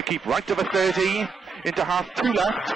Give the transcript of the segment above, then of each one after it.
to keep right of a 30, into half two left,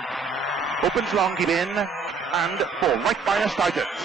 opens long, keep in, and four right by a tightens.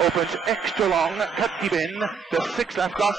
Opens extra long, cut keep in, to six left plus,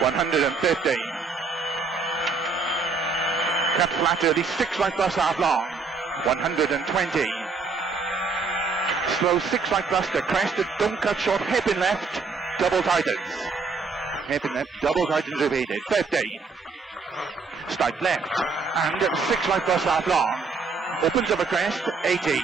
150. Cut flat early, six right plus half long, 120. Slow six right plus to crest, don't cut short, hip in left, double tightens. Hip in left, double tightens repeated, 50. Stipe left, and six right plus half long. Opens of a crest, 80.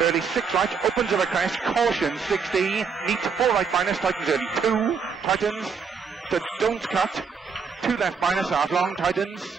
Early six right, opens of a crest, caution, 60. Neat four right minus, tightens early two. tightens to don't cut. Two left minus, half long, tightens.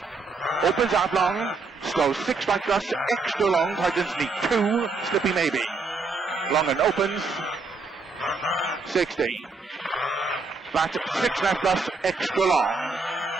Opens half long, slow six right plus, extra long, tightens need two. Slippy maybe. Long and opens, 60. Flat six left plus, extra long,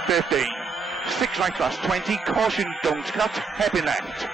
50. Six right plus 20, caution don't cut, heavy left.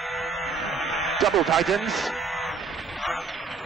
Double tightens,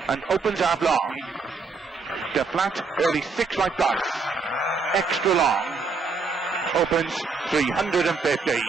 and opens half long. The flat, early six right plus, extra long. Opens 350.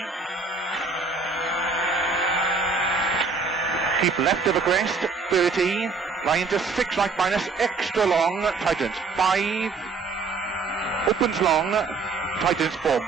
Keep left of a crest, 30. Line to six right minus, extra long, tightens, five. Opens long, tightens four.